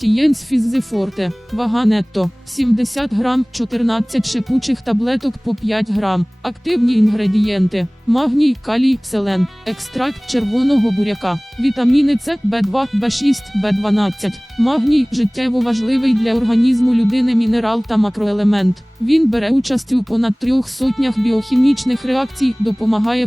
Тієнс Фіззефорте. Вага нетто 70 грам, 14 шипучих таблеток по 5 грам. Активні інгредієнти: магній, калій, селен, екстракт червоного буряка, вітаміни С, В2, В6, В12. Магній життєво важливий для організму людини мінерал та макроелемент. Він бере участь у понад трьох сотнях біохімічних реакцій, допомагає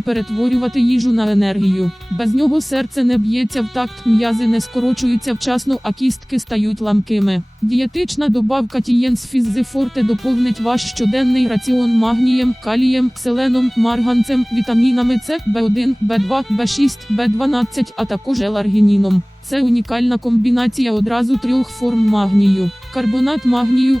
перетворювати їжу на енергію. Без нього серце не б'ється в такт, м'язи не скорочуються вчасно, а кістки стають ламкими. Дієтична добавка Тієнс Фіззефорте доповнить ваш щоденний раціон магнієм, калієм, селеном, марганцем, вітамінами С, В1, В2, В6, В12, а також еларгініном. Це унікальна комбінація одразу трьох форм магнію: карбонат магнію,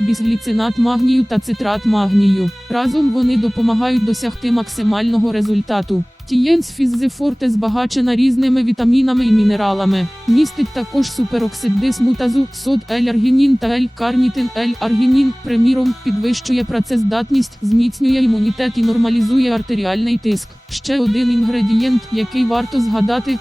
бізгліцинат магнію та цитрат магнію. Разом вони допомагають досягти максимального результату. Тієнс Фіззефорте збагачена різними вітамінами і мінералами. Містить також супероксид дисмутазу, сод L-аргінін та L-карнітин L-аргінін, приміром, підвищує працездатність, зміцнює імунітет і нормалізує артеріальний тиск. Ще один інгредієнт, який варто згадати,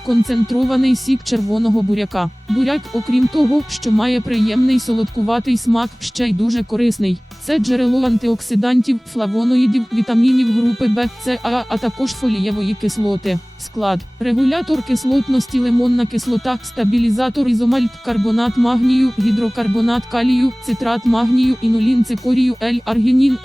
концентрований сік червоного буряка. Буряк, окрім того, що має приємний солодкуватий смак, ще й дуже корисний. Це джерело антиоксидантів, флавоноїдів, вітамінів групи В, С, А, а також фолієвої кислоти. Склад: регулятор кислотності, лимонна кислота, стабілізатор ізомальт, карбонат магнію, гідрокарбонат калію, цитрат магнію, інулін цикорію, L-аргінін,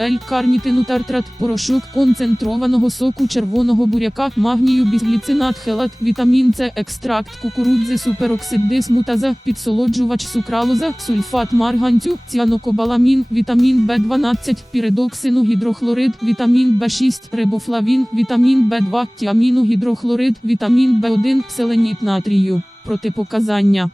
L-карнітину тартрат, порошок концентрованого соку червоного буряка, магнію, бізгліцинат, хелат, вітамін С, екстракт кукурудзи, супероксид дисмутаза, підсолоджувач сукралоза, сульфат марганцю, ціанокобаламін, вітамін В12, піридоксину, гідрохлорид, вітамін В6, рибофлавін, вітамін В2, тіаміну, гідрохлорид, вітамін В1, селеніт натрію. Протипоказання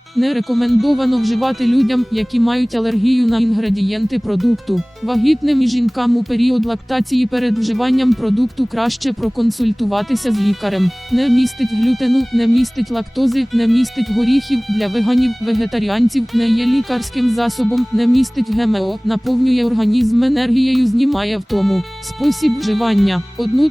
не рекомендовано вживати людям, які мають алергію на інгредієнти продукту. Вагітним і жінкам у період лактації перед вживанням продукту краще проконсультуватися з лікарем. Не містить глютену, не містить лактози, не містить горіхів для веганів, вегетаріанців, не є лікарським засобом, не містить ГМО, наповнює організм енергією, знімає втому. Спосіб вживання: одну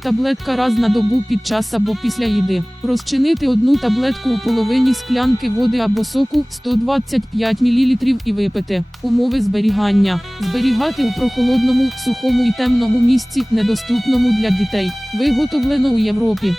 таблетка раз на добу під час або після їди. Розчинити одну таблетку у половині склянки води або соку 125 мл і випити. Умови зберігання: зберігати у прохолодному, сухому і темному місці, недоступному для дітей. Виготовлено у Європі.